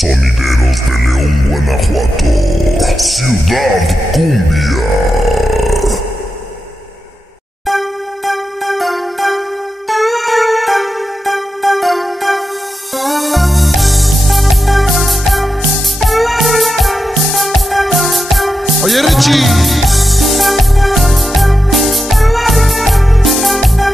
Sonideros de León, Guanajuato. Ciudad Cumbia.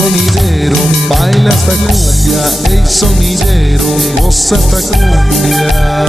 Sonidero, baila esta cumbia, ey sonidero, goza esta cumbia.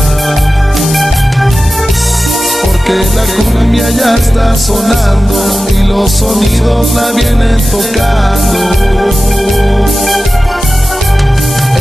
Porque la cumbia ya está sonando y los sonidos la vienen tocando.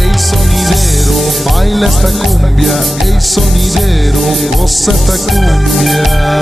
Ey sonidero, baila esta cumbia, ey sonidero, goza esta cumbia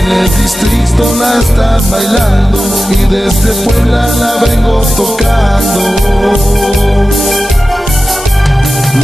en el distrito la están bailando y desde Puebla la vengo tocando.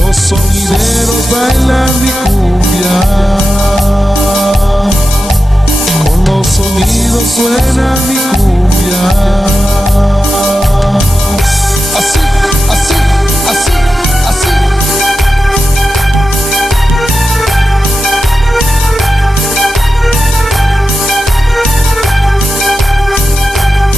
Los sonideros bailan mi cumbia,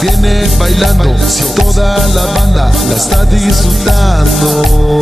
viene bailando, si toda la banda la está disfrutando,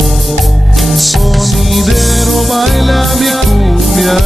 sonidero baila mi cumbia.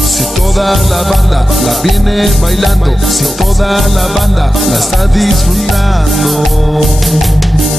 Si toda la banda la viene bailando, si toda la banda la está disfrutando,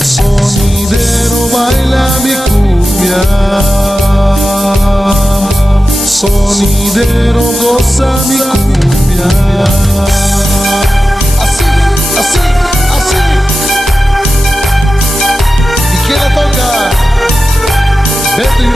sonidero baila mi cumbia. Sonidero goza mi cumbia. Assim, assim, assim. E queira tocar dentro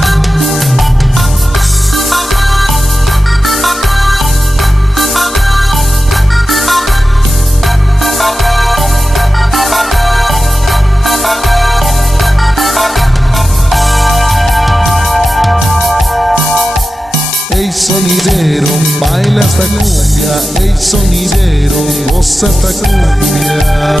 sonidero, baila esta cumbia, ey sonidero, goza esta cumbia.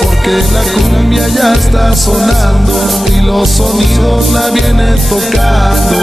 Porque la cumbia ya está sonando y los sonidos la vienen tocando.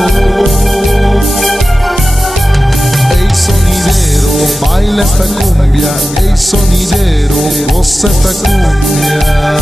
Baila esta cumbia, ey sonidero, goza esta cumbia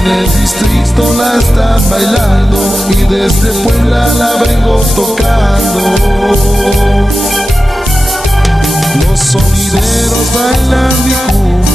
en el distrito la están bailando y desde Puebla la vengo tocando. Los sonideros bailan mi cumbia,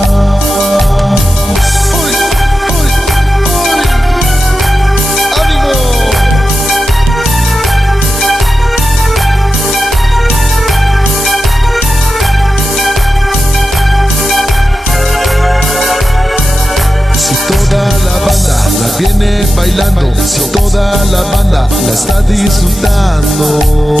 viene bailando, si toda la banda la está disfrutando,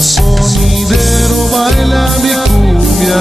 sonidero baila mi cumbia.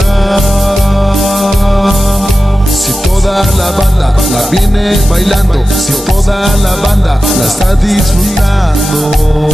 Si toda la banda la viene bailando, si toda la banda la está disfrutando,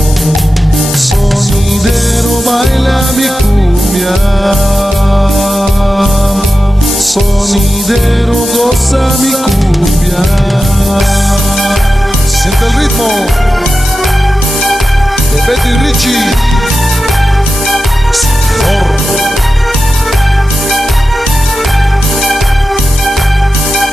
sonidero baila mi cumbia. Sonidero goza mi. Siente el ritmo.